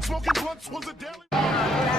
Smoking blunts was a daily.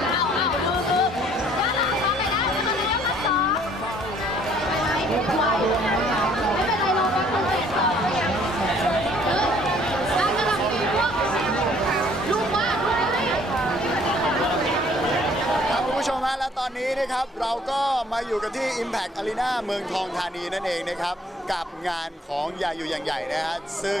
นนี้นะครับ เราก็มาอยู่กันที่ Impact Arena เมืองทองธานีนั่นเองนะครับ กับงานของยาอยู่อย่างใหญ่นะฮะซึ่ง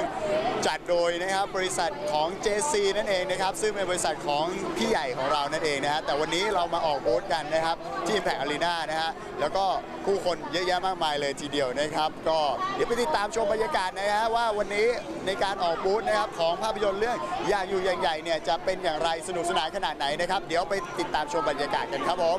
จัดโดยนะครับบริษัทของ JC นั่นเองนะครับซึ่งเป็นบริษัทของพี่ใหญ่ของเรานั่นเองนะฮะแต่วันนี้เรามาออกบูธกันนะครับที่ Impact Arena นะฮะแล้วก็ผู้คนเยอะแยะมากมายเลยทีเดียวนะครับก็เดี๋ยวไปติดตามชมบรรยากาศนะฮะว่าวันนี้ในการออกบูธนะครับของภาพยนตร์เรื่องอยาอยู่อย่างใหญ่เนี่ยจะเป็นอย่างไรสนุกสนานขนาดไหนนะครับ เดี๋ยวไปติดตามชมบรรยากาศกันครับผม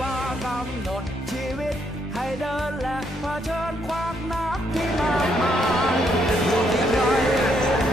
ฟ้ากำหนดชีวิต ให้เดินและเผชิญความหนักที่มากมายอยู่ที่ใคร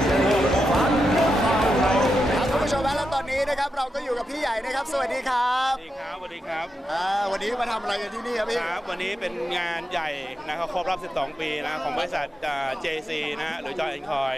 จะอยู่ฝันหรือเฝ้าเราครับคุณผู้ชมฮะแล้วตอนนี้นะครับเราก็อยู่กับพี่ใหญ่นะครับ สวัสดีครับสวัสดีครับสวัสดีครับอ่าวันนี้มาทำอะไรกันที่นี่ครับพี่ ครับ วันนี้เป็นงานใหญ่นะครับครบรอบ 12 ปีนะของบริษัทอ่า JC นะฮะหรือ Joy and Coy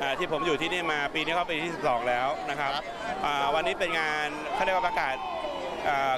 อ่าที่ผมอยู่ที่นี่มาปีนี้เข้าปีที่ 12 แล้วนะครับครับ อ่าวันนี้เป็นงานเขาเรียกว่าประกาศอ่า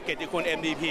เกียรติคุณ MDP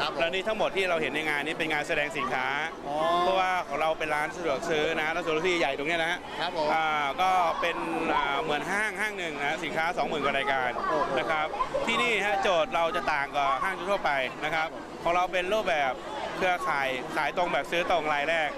ครับผมแล้วนี่ทั้งหมดที่เราเห็นในงานนี้เป็นงานแสดงสินค้า อ๋อเพราะว่าของเราเป็นร้านสะดวกซื้อนะแล้วส่วนที่ใหญ่ตรงเนี้ยนะฮะครับผมอ่าก็เป็นอ่าเหมือนห้างห้างหนึ่งนะสินค้า 20,000กว่ารายการโอ้โห นะครับที่นี่ฮะโจทย์เราจะต่างกับห้างทั่วๆไปนะครับของเราเป็นรูปแบบเครือข่ายขายตรงแบบซื้อตรงรายแรก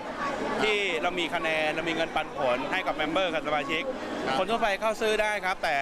ที่เรามีคะแนนเรามีเงินปันผลให้กับเมมเบอร์กับสมาชิก ครับ คนทั่วไปเข้าซื้อได้ครับ แต่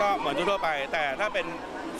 ก็เหมือนทั่วๆไป แต่ถ้าเป็น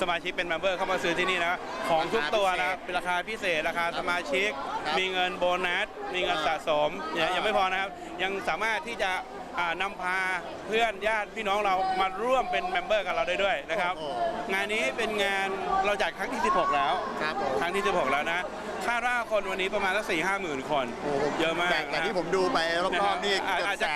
สมาชิกเป็นเมมเบอร์เข้ามาซื้อที่นี่นะ ของทุกตัวนะเป็นราคาพิเศษราคาสมาชิกครับมีเงินโบนัส มีเงินอ่าสะสมเนี่ยยังไม่พอนะครับ ยังสามารถที่จะอ่านำพาเพื่อนญาติพี่น้องเรามาร่วมเป็นเมมเบอร์กับเราได้ด้วยนะครับโอ้โหงานนี้เป็นงานเราจัดครั้งที่ 16 แล้ว ครับผมครั้งที่ 16 แล้วนะ คาดว่าคนวันนี้ประมาณสักสี่ห้าหมื่นคนโอ้โหเยอะมากแต่แต่นะที่ผมดูไปรอบๆนี่าเกือบอาจแสจะ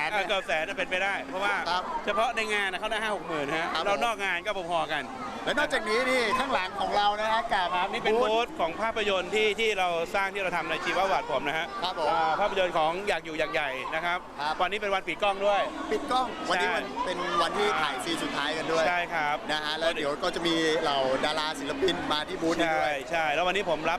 นอ่าเกือบแสนจะเป็นไปได้ เพราะว่าครับเฉพาะในงานนะเขาได้ห้าหกหมื่นฮะครับเราผมนอกงานก็พอๆกัน และนอกจากนี้นี่ข้างหลังของเรานะฮะกับครับนี่เป็นบูธของภาพยนตร์ที่ที่เราสร้างที่เราทำในชีววัตรผมนะฮะครับผมอ่าภาพยนตร์ของอยากอยู่อยากใหญ่นะครับครับวันนี้เป็นวันปิดกล้องด้วย ปิดกล้องวันนี้ใช่มันเป็นวันที่ถ่ายซีนสุดท้ายกันด้วยใช่ครับนะฮะแล้วเดี๋ยวก็จะมีเหล่าดาราศิลปินมาที่บูธนี้ใช่ด้วยใช่แล้ววันนี้ผมรับ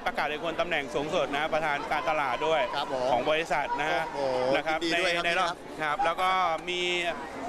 ประกาศในคนตำแหน่งสูงสุดนะประธานการตลาดด้วยครับผมของบริษัทนะฮะโอ้โหนะครับยินดีในด้วยครับในรอบครับครับ แล้วก็มี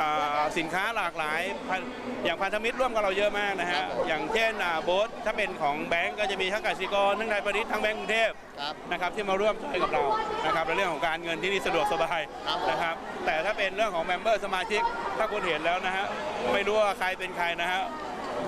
อ่าสินค้าหลากหลายพันอย่างพันธมิตรร่วมกับเราเยอะมากนะครัฮะบผม อย่างเช่นอ่าโบ๊ทถ้าเป็นของแบงก์ก็จะมีทั้งกสิกรทั้งไทยประดิษฐ์ทั้งแบงก์กรุงเทพ ครับ นะครับที่มาร่วมช่วยกับเรานะครับในเรื่องของการเงินที่นี่สะดวกสบายครับผมนะครับ แต่ถ้าเป็นเรื่องของเมมเบอร์สมาชิก ถ้าคุณเห็นแล้วนะฮะไม่รู้ว่าใครเป็นใครนะฮะ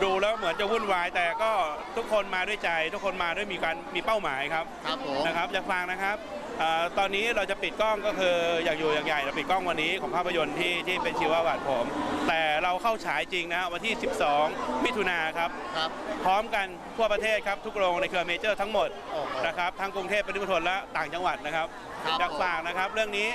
ดูแล้วเหมือนจะวุ่นวาย แต่ก็ทุกคนมาด้วยใจ ทุกคนมาด้วยมีการมีเป้าหมายครับครับผม นะครับอยากฟังนะครับเอ่อตอนนี้เราจะปิดกล้องก็คืออยากอยู่อย่างใหญ่เราปิดกล้องวันนี้ของภาพยนตร์ที่ที่เป็นชีววัตรผม แต่เราเข้าฉายจริงนะฮะวันที่ 12 มิถุนาครับ ครับ พร้อมกันทั่วประเทศครับ ทุกโรงในเครือเมเจอร์ทั้งหมดโอ้โหนะครับทั้งกรุงเทพปริมณฑลและต่างจังหวัดนะครับครับอยากฝากนะครับ เรื่องนี้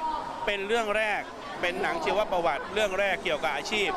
เป็นเรื่องแรก เป็นหนังชีวประวัติเรื่องแรกเกี่ยวกับอาชีพ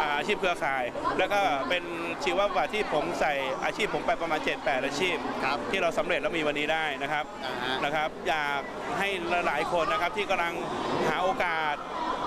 อ่าอาชีพเครือข่าย แล้วก็เป็นชีวประวัติที่ผมใส่อาชีพผมไปประมาณ 7-8 อาชีพ ครับ ที่เราสำเร็จแล้วมีวันนี้ได้นะครับอ่าฮะ นะครับ อยากให้หลายๆคนนะครับที่กำลังหาโอกาส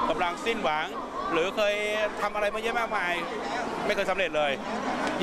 กำลังสิ้นหวัง หรือเคยทำอะไรมาเยอะมากมาย ไม่เคยสำเร็จเลย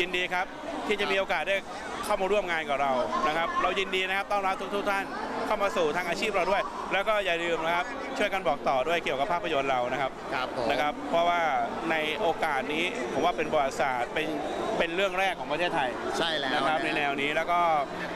ยินดีครับที่จะมีโอกาสได้เข้ามาร่วมงานกับเรานะครับ เรายินดีนะครับต้อนรับทุกๆท่าน เข้ามาสู่ทางอาชีพเราด้วย แล้วก็อย่าลืมนะครับช่วยกันบอกต่อด้วยเกี่ยวกับภาพยนตร์เรานะครับครับผม นะครับ เพราะว่าในโอกาสนี้ผมว่าเป็นประวัติศาสตร์เป็นเป็นเรื่องแรกของประเทศไทยใช่แล้วนะครับะในแนวนี้แล้วก็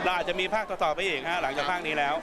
เราอาจจะมีภาคต่อๆไปอีกฮะหลังจากภาคนี้แล้ว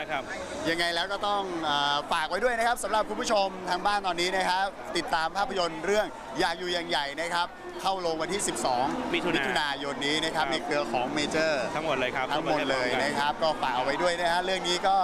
นะครับ ยังไงแล้วก็ต้องเออฝากไว้ด้วยนะครับสำหรับคุณผู้ชมทางบ้านตอนนี้นะครับ ติดตามภาพยนตร์เรื่องอยากอยู่อย่างใหญ่นะครับ เข้าลงวันที่ 12มิถุนาถุนายนนี้นะครับครับ ในเครือของเมเจอร์ทั้งหมดเลยครับทั้งหมดเลยทั่วประทศนะครับ ก็ฝากเอาไว้ด้วยนะฮะเรื่องนี้ก็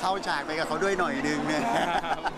เข้าฉากไปกับเขาด้วยหน่อยนึงนะครับ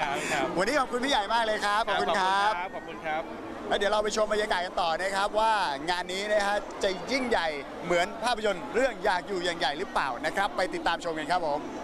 ครับครับวันนี้ขอบคุณพี่ใหญ่มากเลยครับขอบคุณครับ ขอบคุณครับ แล้วเดี๋ยวเราไปชมบรรยากาศกันต่อนะครับว่างานนี้นะฮะจะยิ่งใหญ่เหมือนภาพยนตร์เรื่องอยากอยู่อย่างใหญ่หรือเปล่านะครับ ไปติดตามชมกันครับผมท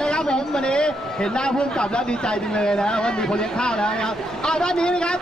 นะครับผมวันนี้เห็นหน้าพุ่มกลับแล้วดีใจจริงเลยนะว่ามีคนเลี้ยงข้าวแล้วนะครับเอาด้านนี้นะครับ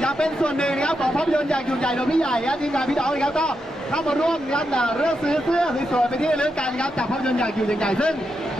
อยากเป็นส่วนหนึ่งนะครับของภาพยนตร์อยากอยู่ใหญ่โดยพี่ใหญ่ทีมงานพี่น้องนะครับก็เข้ามาร่วมนะครับนเรื่องซื้อเสื้อสวยๆไปที่ระลึกกันครับจากภาพยนตร์อยากอยู่ใหญ่ๆซึ่ง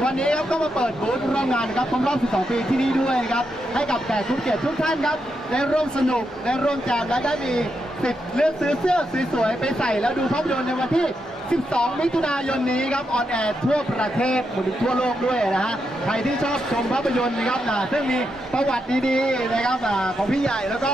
วันนี้ครับก็มาเปิดบูธร่วมงานนะครับครบรอบ 12 ปีที่นี่ด้วยนะครับให้กับแขกทุกเกียรติทุกท่านครับได้ร่วมสนุกได้ร่วมแจมและได้มีสิทธิ์เลือกซื้อเสื้อสวยๆไปใส่แล้วดูภาพยนตร์ในวันที่ 12 มิถุนายนนี้ครับออนแอร์ทั่วประเทศหมดถึงทั่วโลกด้วยนะฮะใครที่ชอบชมภาพยนตร์นะครับนะซึ่งมีประวัติดีๆนะครับของพี่ใหญ่แล้วก็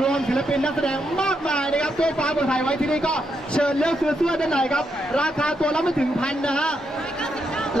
รวมศิลปินนักแสดงมากมายนะครับตัวฟ้าเมืองไทยไว้ที่นี่ก็เชิญเลือกซื้อเสื้อด้านในครับ ราคาตัวละไม่ถึงพันนะฮะ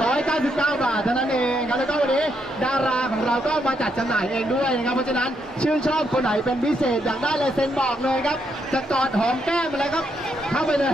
199 บาทเท่านั้นเองครับแล้วก็วันนี้ดาราของเราก็มาจัดจำหน่ายเองด้วยนะครับเพราะฉะนั้นชื่นชอบคนไหนเป็นพิเศษอย่ากได้เลยเซ็นบอกเลยครับจะกอดหอมแก้มอะไรครับเข้าไปเลย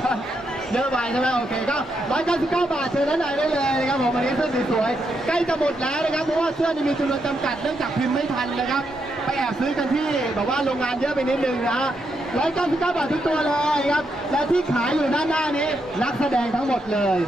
เยอะไปใช่ไหมโอเคก็199 บาทเชิญด้านในได้เลยนะครับผมวันนี้เสื้อสวยๆใกล้จะหมดแล้วนะครับเพราะว่าเสื้อนี่มีจำนวนจำกัดเนื่องจากพิมพ์ไม่ทันนะครับ ไปแอบซื้อกันที่แบบว่าโรงงานเยอะไปนิดนึงนะฮะ199 บาททุกตัวเลยครับและที่ขายอยู่ด้านหน้านี้นักแสดงทั้งหมดเลย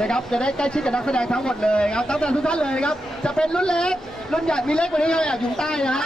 นะครับจะได้ใกล้ชิดกับนักแสดงทั้งหมดเลยครับตั้งแต่ทุกท่านเลยนะครับจะเป็นรุ่นเล็กรุ่นใหญ่มีเล็กกว่านี้ก็แอบอยู่ใต้นะฮะ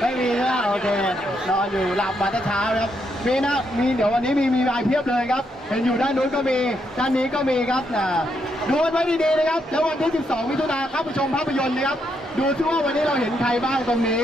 ไม่มีนะโอเคนอนอยู่หลับมาแต่เช้านะครับมีนะมีเดี๋ยววันนี้มีมีรายเพียบเลยครับ เห็นอยู่ด้านนู้นก็มี ด้านนี้ก็มีครับนะดูกันไว้ดีๆนะครับ แล้ววันที่ 12 มิถุนาเข้าไปชมภาพยนตร์นะครับ ดูซิว่าวันนี้เราเห็นใครบ้างตรงนี้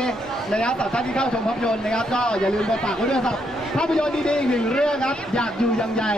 นะครับสำหรับท่านที่เข้าชมภาพยนตร์นะครับ ก็อย่าลืมไปฝากไว้ด้วยครับภาพยนตร์ดีๆอีกหนึ่งเรื่องครับ อยากอยู่ยังใหญ่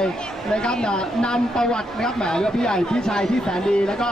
นะครับนะนำประวัตินะครับแหมเรือพี่ใหญ่พี่ชายที่แสนดี แล้วก็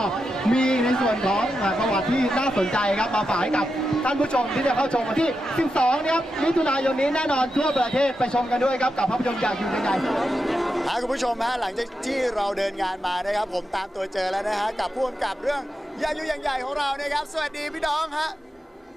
มีในส่วนของประวัติที่น่าสนใจครับมาฝากให้กับท่านผู้ชมที่จะเข้าชมวันที่ 12 นะครับมิถุนายนนี้แน่นอนทั่วประเทศไปชมกันด้วยครับกับภาพยนตร์อยากอยู่ยังใหญ่ ฮะคุณผู้ชมฮะหลังจากที่เราเดินงานมานะครับ ผมตามตัวเจอแล้วนะฮะกับผู้กำกับเรื่องยาอยู่อย่างใหญ่ของเรานะครับ สวัสดีพี่ดองฮะ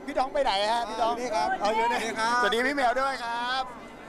พี่ดองไปไหนฮะพี่ดองนี่ครับเอาอยู่นี่สวัสดีพี่เหมียวด้วยครับ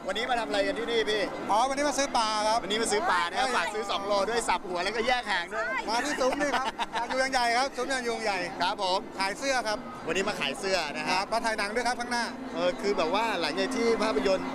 วันนี้มาทำอะไรกันที่นี่พี่อ๋อวันนี้มาซื้อปลาครับวันนี้มาซื้อปลานะครับฝากซื้อ 2 โลด้วยสับหัวแล้วก็แยกหางด้วยมาที่ซุ้มนี่ครับอยากอยู่ยังใหญ่ครับซุ้มอยากอยู่ยังใหญ่ครับผมขายเสื้อครับ วันนี้มาขายเสื้อนะคครัรับบมาถ่ายหนังด้วยครับข้างหน้า เออคือแบบว่าหลังจากที่ภาพยนตร์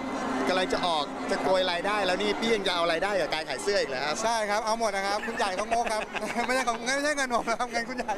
กำลังจะออกจะโกยรายได้ แล้วนี่พี่ยังจะเอารายได้กับการขายเสื้ออีกแล้วครับใช่ครับเอาหมดนะครับคุณใหญ่เขาโมกครับ ไม่ใช่ของไม่ใช่เงินผมนะครับเงินคุณใหญ่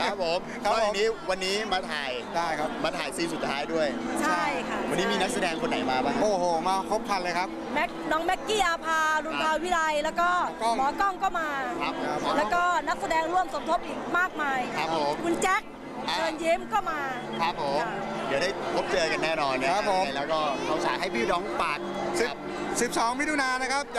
ครับผมครับก็ผอัมนนี้วันนี้มาถ่ายได้ครับมาถ่ายซีนสุดท้ายด้วย ใช่ค่ะวันนี้มีนักแสดงคนไหนมาบ้างโอ้โห มาครบครันเลยครับแม็กน้องแม็กกี้อาภารุนภาวิไลแล้วก็กล้องหมอกล้องก็มาครับแล้วก็นักแสดงร่วมสมทบอีกมากมายครับผมคุณแจ็คอ่า เชิญยิ้มก็มา ครับผมค่ะเดี๋ยวได้พบเจอกันแน่นอนนะครับผมยังไงแล้วก็เขาฉายให้พี่ร้องปากสิบครับสิบสองมิถุนายนนะครับให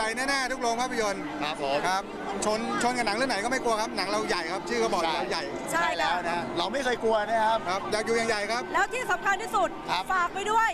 ญ่แน่ๆทุกโรงภาพยนตร์ครับผม ครับชนชนกับหนังเรื่องไหนก็ไม่กลัวครับหนังเราใหญ่ครับชื่อก็บอกอยู่แล้วใหญ่ใช่ใช่แล้วค่ะนะเราไม่เคยกลัวนะครับ ครับอยากอยู่ยังใหญ่ครับ แล้วที่สำคัญที่สุด ครับ ฝากไปด้วย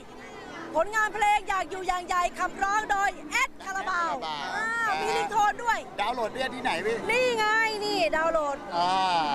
ผลงานเพลงอยากอยู่อย่างใหญ่ขับร้องโดยแอดคาราบาวแอดคาราบาวอ่านะฮะมีลิงก์โทนด้วย ดาวน์โหลดได้ที่ไหนพี่นี่ไงนี่ดาวน์โหลด อ่า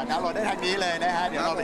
ดาวน์โหลดได้ทางนี้เลยนะฮะ เดี๋ยวเราไป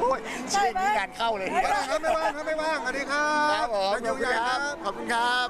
โอ้ยใช่ชื่อไหม นี้งานเข้าเลยไม่ว่างครับไม่ว่างครับไม่ว่างสวัสดีครัครับบผมอยากขออบคุณยู่ใหญ่คครัรับบขอบคุณครับ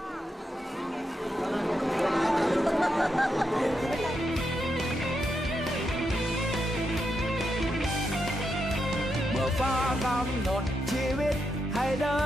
เมื่อฟ้ากำหนดชีวิตให้เดินและเ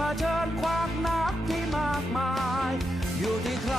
ผชิญความนักที่มากมาย อยู่ที่ใคร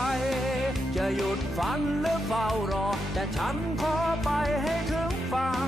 จะหยุดฝันหรือเฝ้ารอ แต่ฉันขอไปให้ถึงฝั่ง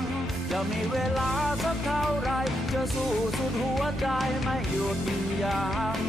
จะมีเวลาสักเท่าไร จะสู้สุดหัวใจไม่หยุดยัง้ง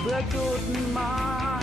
เพื่อจุดหมา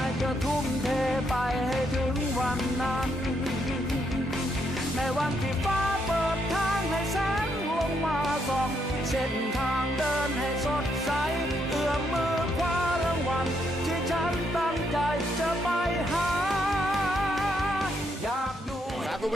ยจะทุ่มเทไปให้ถึงวันนั้น ในวันที่ฟ้าเปิดทางให้แสงลงมาส่องเส้นทาง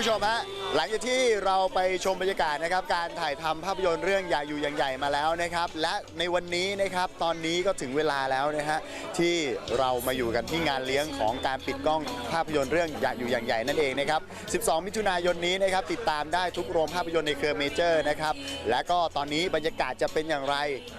ผู้ชมฮะหลังจากที่เราไปชมบรรยากาศนะครับ การถ่ายทำภาพยนตร์เรื่องอย่าอยู่อย่างใหญ่มาแล้วนะครับ และในวันนี้นะครับตอนนี้ก็ถึงเวลาแล้วนะฮะที่เรามาอยู่กันที่งานเลี้ยงของการปิดกล้องภาพยนตร์เรื่องอย่าอยู่อย่างใหญ่นั่นเองนะครับ 12 มิถุนายนนี้นะครับติดตามได้ทุกโรงภาพยนตร์ในเครือเมเจอร์นะครับและก็ตอนนี้บรรยากาศจะเป็นอย่างไร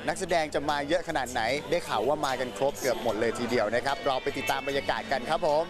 นักแสดงจะมาเยอะขนาดไหน ได้ข่าวว่ามากันครบเกือบหมดเลยทีเดียวนะครับ เราไปติดตามบรรยากาศกันครับผม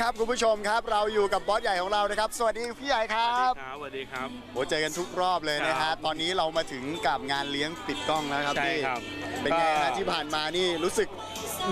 ครับคุณผู้ชมครับ เราอยู่กับบอสใหญ่ของเรานะครับ สวัสดีพี่ใหญ่ครับครับสวัสดีครับโอ้เจอกันทุกรอบเลยนะครัฮะบตอนนี้เรามาถึงกับงานเลี้ยงปิดกล้องแล้วครับใช่พี่ครับเป็นไงก็ฮะที่ผ่านมานี่รู้สึก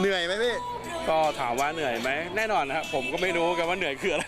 เหนื่อยไหมพี่ ก็ถามว่าเหนื่อยไหมแน่นอนนะครับผมก็ไม่รู้กันว่าเหนื่อยคืออะไร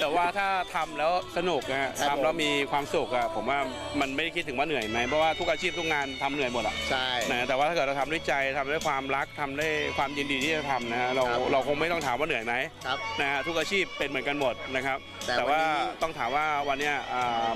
แต่ว่าถ้าทำแล้วสนุกนะฮะครับผม ทำแล้วมีความสุขอะผมว่ามันไม่ได้คิดถึงว่าเหนื่อยไหมเพราะว่าทุกอาชีพทุกงานทำเหนื่อยหมดอะใช่ นะแต่ว่าถ้าเกิดเราทำด้วยใจทำด้วยความรักทำด้วยความยินดีที่จะทำนะฮะเราครับ เราคงไม่ต้องถามว่าเหนื่อยไหม ครับ นะฮะทุกอาชีพเป็นเหมือนกันหมดนะครับ แต่แต่ว่าวันนี้ ต้องถามว่าวันเนี้ยอ่า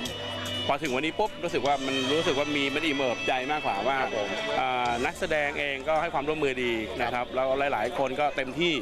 พอถึงวันนี้ปุ๊บรู้สึกว่ามันรู้สึกว่ามีมันอิมเมิบใจมากกว่าว่าอ่านักแสดงเองก็ให้ความร่วมมือดีนะครับแล้วหลาย ๆ คนก็เต็มที่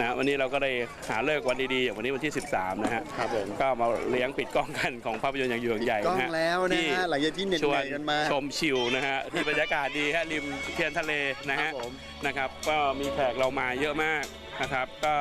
นะวันนี้เราก็เลยหาเลิกวันดีๆอย่างวันนี้วันที่ 13 นะฮะครับผมก็มาเลี้ยงปิดกล้องกันของภาพยนตร์อย่างอยู่อย่างใหญ่กล้องนะฮะแล้วนะที่ฮะหลังจากที่เหน็ดชเหวนื่นอยกันมาชมชิลนะฮะที่บรรยากาศดีฮะริมเทียนทะเลนะครัฮะบผมนะครับ ก็มีแขกเรามาเยอะมากนะครับ ก็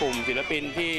กลุ่มศิลปินที่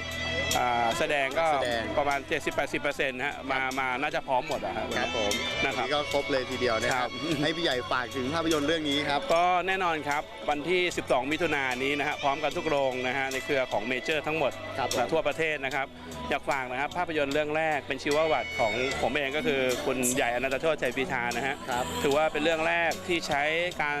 อ่าแสดงก็แสดง ประมาณ 70-80%นะฮะมามาน่าจะพร้อมหมดอะฮะ ครับผมนะครับนี่ก็ครบเลยทีเดียวนะคครัรับ บ ให้พี่ใหญ่ฝากถึงภาพยนตร์เรื่องนี้ครับ ก็แน่นอนครับ วันที่ 12 มิถุนายนนี้นะฮะพร้อมกันทุกโรงนะฮะในเครือของเมเจอร์ทั้งหมดครับผมทั่วประเทศนะครับ อยากฝากนะครับ ภาพยนตร์เรื่องแรกเป็นชีวประวัติของผมเองก็คือคุณใหญ่อนันตโชติชัยปีชานะฮะ ครับ ถือว่าเป็นเรื่องแรกที่ใช้การ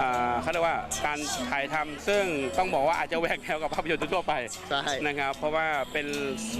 อ่าเขาเรียกว่าการถ่ายทำซึ่งต้องบอกว่าอาจจะแหวกแนวกับภาพยนตร์ทั่วๆไปใช่ นะครับเพราะว่าเป็น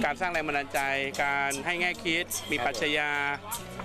การสร้างแรงบันดาลใจ การให้แง่คิด มีปรัชญา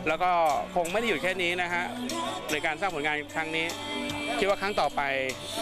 แล้วก็คงไม่ได้อยู่แค่นี้นะฮะในการสร้างผลงานครั้งนี้ คิดว่าครั้งต่อไป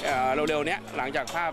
เอ่อเร็วๆเนี้ยหลังจากภาพ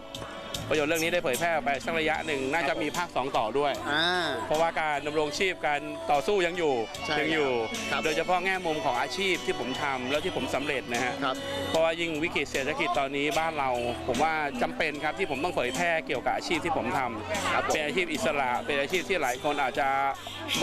ประโยชน์เรื่องนี้ได้เผยแพร่ออกไปสักระยะหนึ่งน่าจะมีภาค 2 ต่อด้วย อ่า เพราะว่าการดำรงชีพการต่อสู้ยังอยู่ใช่ยังอยู่ ครับ โดยเฉพาะแง่มุมของอาชีพที่ผมทำแล้วที่ผมสำเร็จนะฮะ ครับ เพราะว่ายิ่งวิกฤตเศรษฐกิจตอนนี้บ้านเรา ผมว่าจำเป็นครับที่ผมต้องเผยแพร่เกี่ยวกับอาชีพที่ผมทำครับผมเป็นอาชีพอิสระเป็นอาชีพที่หลายคนอาจจะ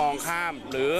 มองข้าม หรือ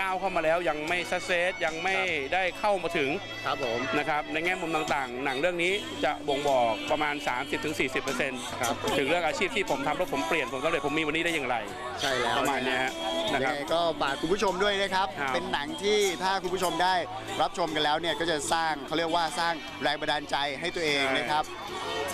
ก้าวเข้ามาแล้วยังไม่ซัเซสยังไม่ได้เข้ามาถึงครับผม นะครับในแง่มุมต่างๆ หนังเรื่องนี้จะบ่งบอกประมาณ 30-40%ครับถึงเรื่องอาชีพที่ผมทำแล้วผมเปลี่ยนผมก็เลยผมมีวันนี้ได้อย่างไร ใช่แล้วประมาณเนี้ยฮะนะยังครับไงก็ฝากคุณผู้ชมด้วยนะครับ ครับ เป็นหนังที่ถ้าคุณผู้ชมได้รับชมกันแล้วเนี่ยก็จะสร้างเขาเรียกว่าสร้างแรงบันดาลใจให้ตัวเองนะครับ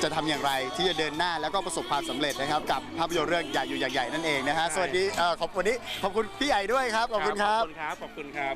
จะทำอย่างไรที่จะเดินหน้าแล้วก็ประสบความสำเร็จนะครับ กับภาพยนตร์เรื่องใหญ่อยู่อย่างใหญ่นั่นเองนะฮะใช่สวัสดีเอ่อขอบคุณนี้ขอบคุณพี่ใหญ่ด้วยครับขอบคุณครับ ขอบคุณครับ ขอบคุณครับ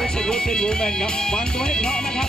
รู้สึกว่าเป็นวูแมนครับฟังตัวให้เพราะนะครับ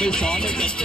ไปสอนเด็กๆ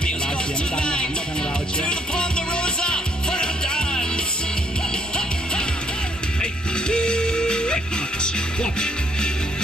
เวลาเสียงดังหันมาทางเราเชียว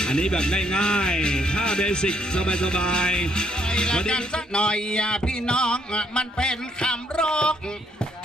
อันนี้แบบง่ายๆท่าเบสิกสบายๆวันนี้สักหน่อยอะพี่น้องมันเป็นคำร้อง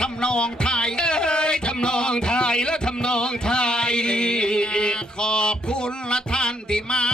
ทำนองไทยเอ้ยทำนองไทยและทำนองไทย ขอบคุณละท่านที่มา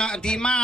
ท่านที่มา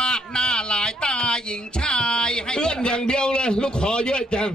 มากหน้าหลายตาหญิงชายให้เพื่อนอย่างเดียวเลย ลูกคอเยอะจัง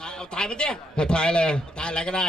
ถ่ายเอาถ่ายมาเจ้ถ้าถ่ายอะไรถ่ายอะไรก็ได้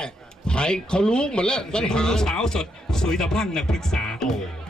ถ่ายเขารู้หมดแล้วปัญหาสาวสดสวยสะพรั่งนักปรึกษา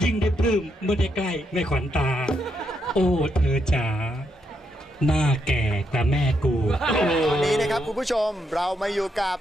ยิ่งได้ปลื้มเมื่อได้ใกล้ไม่ขวัญตา โอ้เธอจ๋าหน้าแก่กว่าแม่กูวันนี้นะครับคุณผู้ชมเรามาอยู่กับ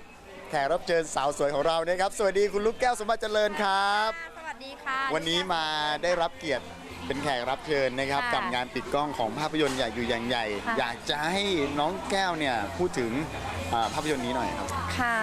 แขกรับเชิญสาวสวยของเรานะครับ สวัสดีคุณลูกแก้วสมบัติเจริญครับสวัส ดีค่ะวันนี้มาได้รับเกียรติ เป็นแขกรับเชิญนะครับค่ะกับงานปิดกล้องของภาพยนตร์ใหญ่อยู่อย่างใหญ่ ค่ะ อยากจะให้น้องแก้วเนี่ยพูดถึงอ่าภาพยนตร์นี้หน่อยครับ ค่ะ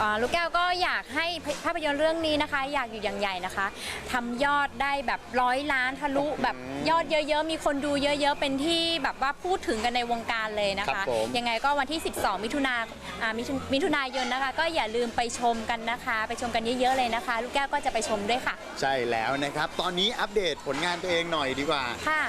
อ่าลูกแก้วก็อยากให้ภาพยนตร์เรื่องนี้นะคะ อยากอยู่อย่างใหญ่นะคะทำยอดได้แบบร้อยล้านทะลุแบบยอดเยอะๆ มีคนดูเยอะ ๆ เป็นที่แบบว่าพูดถึงกันในวงการเลยนะครัคะบผม ยังไงก็วันที่ 12 มิถุนาอ่ามิถุมิถุนายนนะคะ ก็อย่าลืมไปชมกันนะคะ ไปชมกันเยอะๆเลยนะคะ ลูกแก้วก็จะไปชมด้วยค่ะ ใช่แล้วนะครับ ตอนนี้อัปเดตผลงานตัวเองหน่อยดีกว่าค่ะ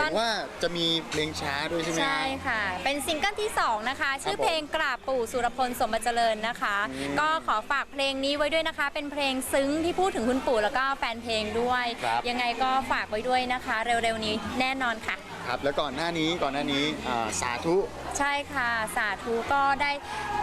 ตผอนมว่าจะมีเพลงช้าด้วยใช่ไหม ใช่ค่ะ เป็นซิงเกิลที่ 2 นะคะ ชื่อผมเพลงกราบปู่สุรพลสมบัติเจริญนะคะ อืมก็ขอฝากเพลงนี้ไว้ด้วยนะคะ เป็นเพลงซึ้งที่พูดถึงคุณปู่แล้วก็แฟนเพลงด้วย ครับ ยังไงก็ฝากไว้ด้วยนะคะ เร็วๆนี้แน่นอนค่ะ ครับแล้วก่อนหน้านี้ก่อนหน้านี้อ่าสาธุ ใช่ค่ะสาธุก็ได้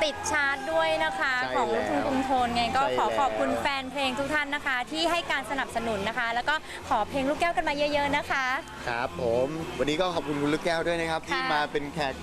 ติดชาร์ตด้วยนะคะ ใช่ของลูกทุ่งกรุงทนไงก็ใช่ขอขอบคุณแล้ว แฟนเพลงทุกท่านนะคะ ที่ให้การสนับสนุนนะคะ แล้วก็ขอเพลงลูกแก้วกันมาเยอะ ๆนะคะ ครับผมวันนี้ก็ขอบคุณคุณลูกแก้วด้วยนะครับ ที่ค่ะ มาเป็นแขก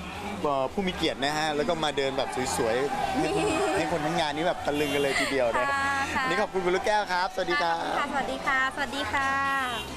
เอ่อผู้มีเกียรตินะฮะแล้วก็มาเดินแบบสวยๆให้คนให้คนทั้งงานนี้แบบตะลึงกันเลยทีเดียวนะค่ะค่ะวันนี่ขอบคุณคุณลูกแก้วครับ สวัสดีครับค่ะสวัสดีค่ะ สวัสดีค่ะ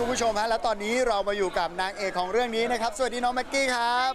ครับคุณผู้ชมฮะแล้วตอนนี้เรามาอยู่กับนางเอกของเรื่องนี้นะครับ สวัสดีน้องแม็กกี้ครับ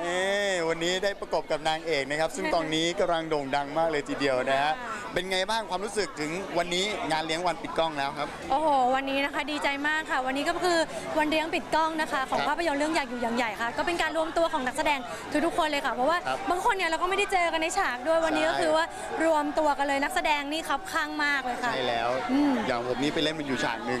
เอ้วันนี้ได้ประกบกับนางเอกนะครับ ซึ่งตอนนี้กำลังโด่งดังมากเลยทีเดียวนะฮะเป็นไงบ้างความรู้สึกถึงวันนี้งานเลี้ยงวันปิดกล้องแล้วครับ โอ้โห วันนี้นะคะดีใจมากค่ะ วันนี้ก็คือวันเลี้ยงปิดกล้องนะคะ ของครับภาพยนตร์เรื่องอยากอยู่อย่างใหญ่ค่ะ ก็เป็นการรวมตัวของนักแสดงทุกๆคนเลยค่ะ เพราะว่าครับบางคนเนี่ยเราก็ไม่ได้เจอกันในฉากด้วยวันนี้ใช่ก็คือว่ารวมตัวกันเลยนักแสดงนี่ครับข้างมากเลยค่ะใช่แล้วอืมอย่างผมนี่ไปเล่นมันอยู่ฉากหนึ่ง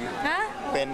นะ เป็น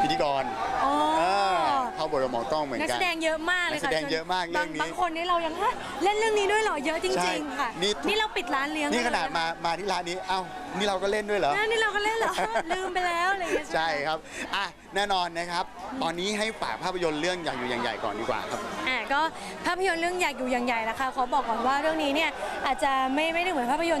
พิธีกรอ๋อเออเข้าบทกับหมอกล้องเหมือนนักกั แสนดงเยอะมากเลยค่ะนักแสดงเยอะมากบางเรื่องนี้บางคนนี่เรายังฮะเล่นเรื่องนี้ด้วยเหรอเยอะจใช่ริง ๆ ค่ะ นี่ทุกนี่เราปิดร้านเลี้ยงนี่ขนาดเลยะมามาที่ร้านนี้เอ้านี่เราก็เล่นด้วยเหรอนะนี่เราก็เล่นเหรอ ลืมไปแล้วอะไรอย่างเงี้ยใช่ครับ อะ แน่นอนนะครับ ตอนนี้ให้ฝากภาพยนตร์เรื่องอยากอยู่อย่างใหญ่ก่อนดีกว่าครับ อะก็ภาพยนตร์เรื่องอยากอยู่อย่างใหญ่นะคะขอบอกก่อนว่าเรื่องนี้เนี่ยอาจจะไม่ไม่ได้เหมือนภาพยนต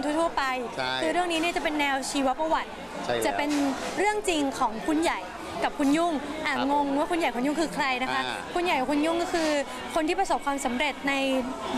ร์ทั่วๆไป ใช่ คือเรื่องนี้เนี่ยจะเป็นแนวชีวประวัติ ใช่แล้วจะเป็นเรื่องจริงของคุณใหญ่กับคุณยุ่งอะครับงงว่าคุณใหญ่คุณยุ่งคือใครนะคะ อ่าคุณใหญ่กับคุณยุ่งก็คือ คนที่ประสบความสำเร็จใน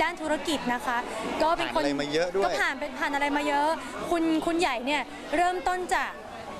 ด้านธุรกิจนะคะ ก็เป็นคนผ่านอะไรมาเยอะด้วย ก็ผ่านเป็นผ่านอะไรมาเยอะ คุณคุณใหญ่เนี่ยเริ่มต้นจาก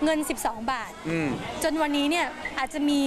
เงิน 12 บาท อืมจนวันนี้เนี่ยอาจจะมี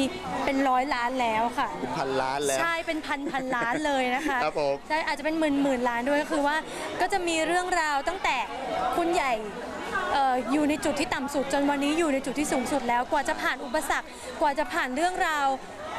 เป็นร้อยล้านแล้วค่ะ เป็นพันล้านแล้ว ใช่ เป็นพันพันล้านเลยนะคะครับผมใช่อาจจะเป็นหมื่นหมื่นล้านด้วยก็คือว่าก็จะมีเรื่องราวตั้งแต่คุณใหญ่เอ่ออยู่ในจุดที่ต่ำสุด จนวันนี้อยู่ในจุดที่สูงสุดแล้วกว่าจะผ่านอุปสรรค กว่าจะผ่านเรื่องราว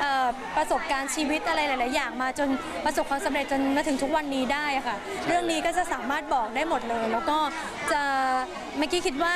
เอ่อประสบการณ์ชีวิตอะไรหลาย ๆ อย่างมาจนประสบความสำเร็จจนมาถึงทุกวันนี้ได้อะค่ะ เรื่องนี้ก็จะสามารถบอกได้หมดเลย แล้วก็จะเมื่อกี้คิดว่า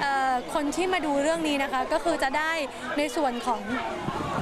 เอ่อคนที่มาดูเรื่องนี้นะคะ ก็คือจะได้ในส่วนของ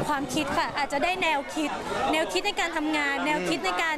ความคิดค่ะ อาจจะได้แนวคิด แนวคิดในการทำงาน แนวคิดในการ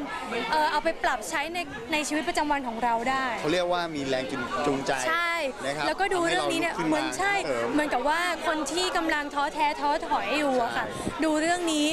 เอ่อเอาไปปรับใช้ในในชีวิตประจำวันของเราได้ เขาเรียกว่ามีแรงจูงจูงใจใช่ นะครับแล้วก็ดูเรื่องนี้เนี่ยทำให้เหมือนใช่ลุกขึ้นมาเหมือนกับว่าคนที่กำลังท้อแท้ท้อถอยอยู่อะค่ะ ดูเรื่องนี้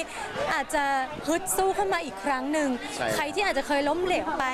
อาจจะฮึดสู้ขึ้นมาอีกครั้งหนึ่งใช่ใครที่อาจจะเคยล้มเหลวไป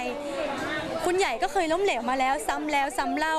คุณใหญ่ก็เคยล้มเหลวมาแล้ว ซ้ำแล้วซ้ำเล่า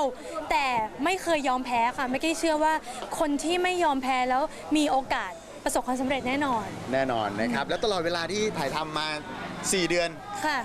แต่ไม่เคยยอมแพ้ค่ะไม่กี้เชื่อว่า คนที่ไม่ยอมแพ้แล้วมีโอกาส ประสบความสำเร็จแน่นอนแน่นอนนะครับ แล้วตลอดเวลาที่ถ่ายทำมา 4 เดือน ค่ะ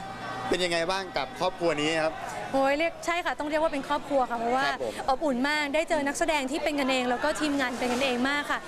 เป็นยังไงบ้างกับครอบครัวนี้ครับ โอ้ยเรียกใช่ค่ะต้องเรียกว่าเป็นครอบครัวค่ะเพราะว่าครับผม อบอุ่นมากได้เจอนักแสดงที่เป็นกันเอง แล้วก็ทีมงานเป็นกันเองมากค่ะ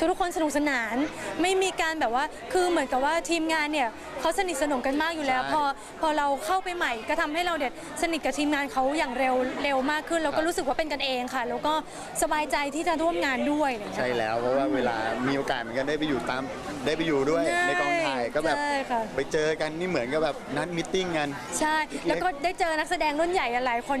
ทุกๆคนสนุกสนานไม่มีการแบบว่าคือเหมือนกับว่าทีมงานเนี่ยเขาสนิทสนมกันมากอยู่แล้วใช่พอพอเราเข้าไปใหม่ก็ทำให้เราเนี่ยสนิทกับทีมงานเขาอย่างเร็วเร็วมากขึ้น แล้วก็รู้สึกว่าเป็นกันเองค่ะ แล้วก็สบายใจที่จะร่วมงานด้วยอะไรอย่างเงี้ย ใช่แล้วเพราะว่าเวลามีโอกาสเหมือนกันได้ไปอยู่ตามได้ไปอยู่ด้วยใช่ในกองถ่ายก็แบบใช่ค่ะ ไปเจอกันนี่เหมือนกับแบบนัดมิทติ้งกัน ใช่ แล้วก็ได้เจอนักแสดงรุ่นใหญ่หลายคน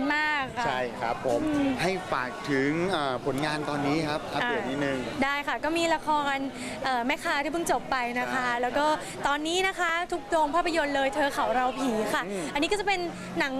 มากค่ะ ใช่ครับผมให้ฝากถึงอ่าผลงานตอนนี้ครับอัปเดตนิดนึง ได้ค่ะก็มีละครเอ่อแม่ค้าที่เพิ่งจบไปนะคะ แล้วก็ตอนนี้นะคะทุกโรงภาพยนตร์เลยเธอเขาเราผีค่ะอันนี้ก็จะเป็นหนัง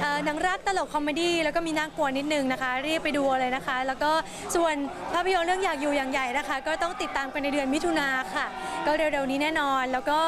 เอ่อหนังรักตลกคอมเมดี้แล้วก็มีน่ากลัวนิดนึงนะคะ รีบไปดูเลยนะคะ แล้วก็ส่วนภาพยนตร์เรื่องอยากอยู่อย่างใหญ่นะคะ ก็ต้องติดตามกันในเดือนมิถุนาค่ะ ก็เร็วๆนี้แน่นอน แล้วก็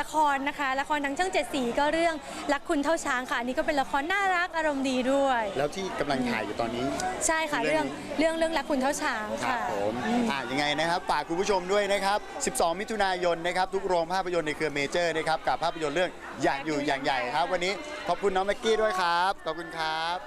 ละครนะคะ ละครทางช่องเจ็ดสีก็เรื่องรักคุณเท่าช้างค่ะอันนี้ก็เป็นละครน่ารักอารมณ์ดีด้วย แล้วที่กำลังถ่ายอยู่ตอนนี้ ใช่ค่ะ เรื่เรื่อองงเรื่องเรื่องรักคุณเท่าช้างครับค่ะ ผมอะยังไงนะครับฝากคุณผู้ชมด้วยนะครับ 12 มิถุนายนนะครับ ทุกโรงภาพยนตร์ในเครือเมเจอร์นะครับ กับภาพยนตร์เรื่องอยากอยู่อย่างใหญ่ครับ วันนี้ขอบคุณน้องแม็กกี้ด้วยครับ ขอบคุณครับ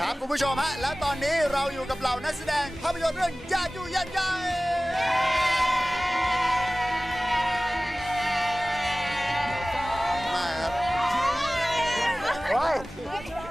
ครับคุณผู้ชมฮะและตอนนี้เราอยู่กับเหล่านักแสดงภาพยนตร์เรื่องอยากอยู่อย่างใหญ่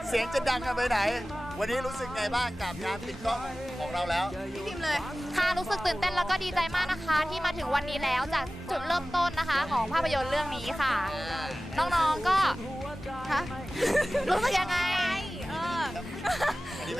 เสียงจะดังกันไปไหน วันนี้รู้สึกไงบ้างกับงานปิดกล้องของเราแล้ว พี่พิมพ์เลย ค่ะ รู้สึกตื่นเต้นแล้วก็ดีใจมากนะคะ ที่มาถึงวันนี้แล้วจากจุดเริ่มต้นนะคะ ของภาพยนตร์เรื่องนี้ค่ะ น้องๆ ก็ฮะ รู้สึกยังไงเออ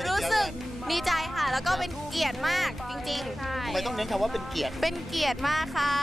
รู้สึกดีใจค่ะ แล้วก็เป็นเกียรติมากจริงๆ ใช่ทำไมต้องเน้นคำว่าเป็นเกียรติ เป็นเกียรติมากค่ะ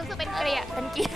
รู้สึกเป็นเกียรติเป็นเกียรติ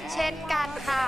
เช่นกันค่ะ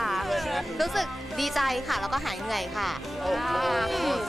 รู้สึกดีใจค่ะ แล้วก็หายเหนื่อยค่ะโอ้โห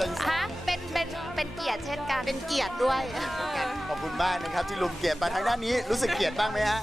สั้นฮะเป็นเป็นเป็นเกียรติเช่นกัน เป็นเกียรติด้วยๆขอบคุณมากนะครับที่ลุมเกียรติมาทางด้านนี้รู้สึกเกียรติบ้างไหมฮะ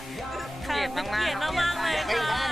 เกลียดมากๆเกลียดมากๆเลยไม่ได้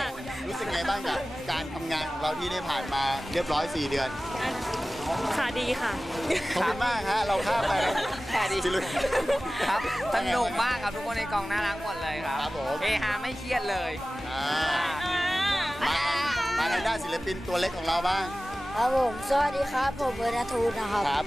รู้สึกไงบ้างกับการทำงานของเราที่ได้ผ่านมาเรียบร้อย 4 เดือน ค่ะดีค่ะ ขอบคุณมากฮะเราข้ามไปแล้วแค่ดี จิลุย ครับสนุกมากครับทุกคนในกองน่ารักหมดเลยครับครับผมเฮฮาไม่เครียดเลย อ่ามามา ทางด้านศิลปินตัวเล็กของเราบ้าง ครับผมสวัสดีครับ ผมเบอร์นาทูนนะครับ ครับ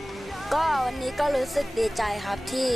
ก็วันนี้ก็รู้สึกดีใจครับที่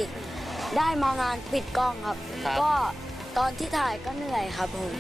ได้มางานปิดกล้องครับ ครับ ก็ตอนที่ถ่ายก็เหนื่อยครับผม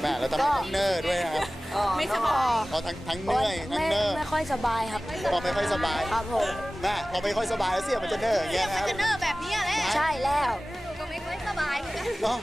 แม่เราต้องให้ทั้งเนอร์ด้วยนะครับไม่สบาย เขาทั้งทั้งเหนื่อยทั้งไม่เนอร์ไม่ค่อยสบายครับ พอไม่ค่อยสบายครับผม แม่พอไม่ค่อยสบายแล้วเสียมันจะเนอร์อย่างเงี้ยนะครับเนอร์แบบนี้แหละใช่แล้ว ก็ไม่ค่อยสบาย เนาะ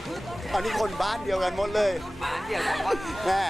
ตอนนี้คนบ้านเดียวกันหมดเลยบ้านเดียวกันหมด แม่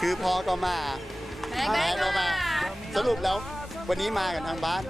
คือพอก็มาแม่ก็มา สรุปแล้ววันนี้มากันทางบ้าน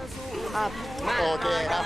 ครับโอเคครับ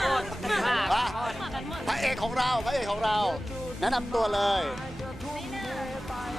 มาพระเอกของเราพระเอกของเรา แนะนำตัวเลย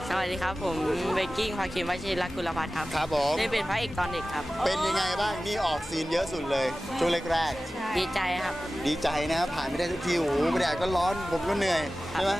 สวัสดีครับ ผมเบกกิ้งพาคิมวชิรกุลพัฒน์ครับครับผมได้เป็นพระเอกตอนเด็กครับ เป็นยังไงบ้างนี่ออกซีนเยอะสุดเลยช่วงแรกดีใจครับๆดีใจนะครับผ่านไม่ได้ทุกทีโอ้โหไม่ได้ก็ร้อนผมก็เหนื่อยใช่ไหม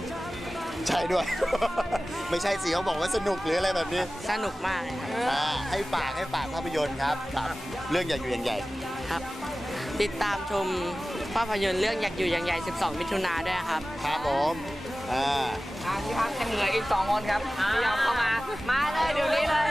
ใช่ด้วย ไม่ใช่สิเขาบอกว่าสนุกหรืออะไรแบบนี้สนุกมากเลยครับอ่าให้ฝากให้ฝากภาพยนตร์ครับกับ เรื่องอยากอยู่อย่างใหญ่ ครับ ติดตามชมภาพยนตร์เรื่องอยากอยู่อย่างใหญ่ 12 มิถุนาด้วยครับ ครับผมอ่าที่พักยังเหลืออีก2คนครับที่ยอมเข้ามา มาเลยเดี๋ยวนี้เลย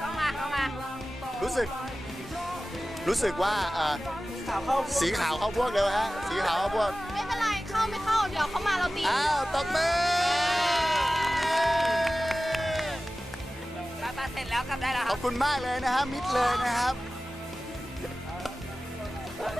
เข้ามาเข้ามารู้สึก รู้สึกว่าอ่าสีขาวเข้าพวกเลยฮะ สีขาวเข้าพวก เข้าเดี๋ยวเข้ามาเราตีอ้าวตบมือตาเสร็จแล้วกลับได้แล้วขอบคุณมากเลยนะฮะมิดเลยนะครับ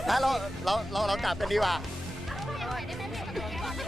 นะเราเราเราเรากลับกันดีกว่า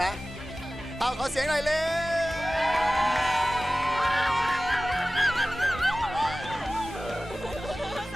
ฮะเอาขอเสียงหน่อยเลย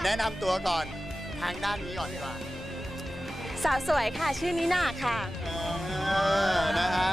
แนะนำตัวก่อนทางด้านนี้ก่อนดีกว่าสาวสวยค่ะ ชื่อนิน่าค่ะ เออ นะฮะ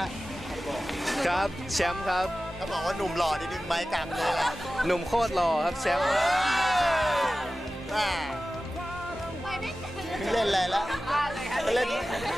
ครับแชมป์ครับเขาบอกว่าหนุ่มหล่อนี่ดึงไม้กำเลยแหละหนุ่มโคตรหล่อครับแชมป์อ่าไม่เล่นอะไรแล้วไม่เล่น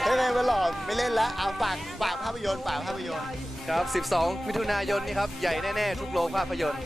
ไม่เล่นมาหล่อไม่เล่นแล้วเอาฝากฝากภาพยนตร์ฝากภาพยนตร์ครับ 12 มิถุนายนนี้ครับ ใหญ่แน่ ๆ ทุกโรงภาพยนตร์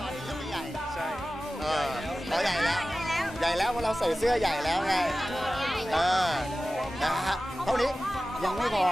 ตอนนี้ยังไม่ใหญ่ใช่เออเราใหญ่แล้ว ใหญ่แล้วเพราะเราใส่เสื้อใหญ่แล้วไงเออนะฮะเท่านี้ยังไม่พอ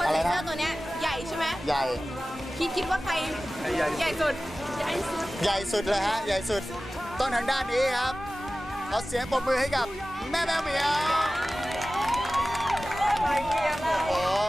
คนอะไรใส่นะเสื้อตัวเนี้ยใหญ่ใช่ไหมใหญ่ คิดคิดว่าใครใหญ่สุดใหญ่สุดใหญ่สุดเลยฮะ ใหญ่สุด ต้องทางด้านนี้ครับ ขอเสียงปรบมือให้กับแม่แมวเหมียวโอ้โห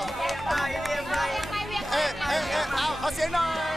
เอ๊ะเอ๊ะเอ๊ะเอาขอเสียงหน่อย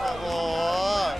โอ้โห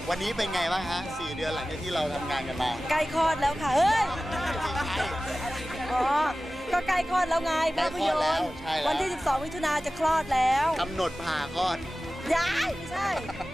วันนี้เป็นไงบ้างฮะสี่เดือนหลังจากที่เราทำงานกันมา ใกล้คลอดแล้วค่ะ เฮ้ย อ๋อ ก็ใกล้คลอดแล้วไงใกล้ภาพคลยอดแล้วนตร์ใช่แล้ว วันที่ 12มิถุนาจะคลอดแล้วกำหนดผ่าคลอดยายไม่ใช่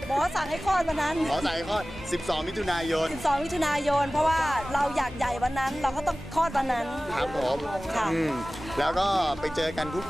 หมอสั่งให้คลอดวันนั้น ขอสายคลอด 12 มิถุนายน 12มิถุนายน เพราะว่าเราอยากใหญ่วันนั้น เราก็ต้องคลอดวันนั้น ครับผมค่ะอืมแล้วก็ไปเจอกันทุก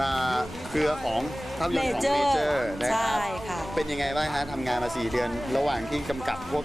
อ่าเครือของภาพยนตร์ของเม Major เจอร์นะคใช่รับค่ะ เป็นยังไงบ้างฮะทำงานมา 4 เดือน ระหว่างที่กำกับพวก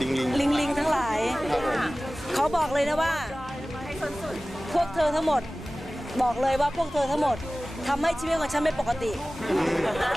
ลิงลิงลิงลิงทั้งหลาย ครับผม เขาบอกเลยนะว่า พวกเธอทั้งหมด บอกเลยว่าพวกเธอทั้งหมดทำให้ชีวิตของฉันไม่ปกติ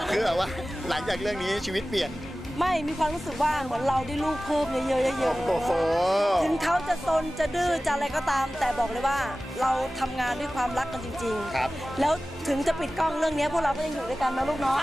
คือแบบว่าหลังจากเรื่องนี้ชีวิตเปลี่ยน ไม่มีความรู้สึกว่าเหมือนเราได้ลูกเพิ่มเยอะๆเยอะโอ้โห ๆถึงเขาจะซนจะดื้อจะอะไรก็ตาม แต่บอกเลยว่าเราทำงานด้วยความรักกันจริงครับ ๆ แล้วถึงจะปิดกล้องเรื่องนี้พวกเราก็ยังอยู่ด้วยกันนะลูกเนาะ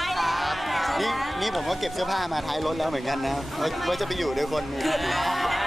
นี่นี่ผมก็เก็บเสื้อผ้ามาท้ายรถแล้วเหมือนกันนะว่าว่าจะไปอยู่ด้วยคนหนึ่ง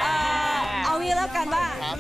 อ่าเอางี้แล้วกันว่าครับ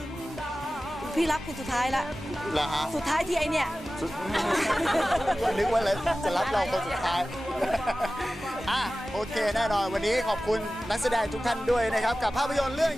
พี่รักคุณสุดท้ายละเหรอฮะสุดท้ายที่ไอเนี่ย สุดนึกว่าเลยจะรับเราคนสุดท้ายอะโอเคแน่นอนวันนี้ขอบคุณนักแสดงทุกท่านด้วยนะครับ กับภาพยนตร์เรื่อง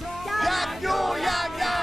อยากอยู่อยากใหญ่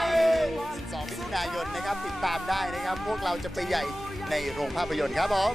12มิถุนายนนะครับติดตามได้นะครับ พวกเราจะไปใหญ่ในโรงภาพยนตร์ครับผม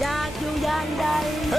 อยากอยู่อย่างใดเ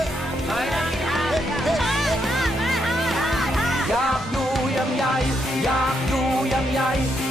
อยากอยู่อยังใหญ่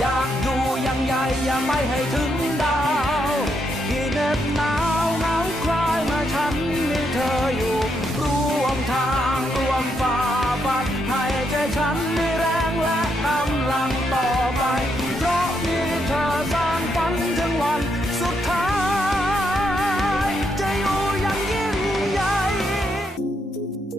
อยากอยู่อยังใหญ่อย่าไปให้ถึง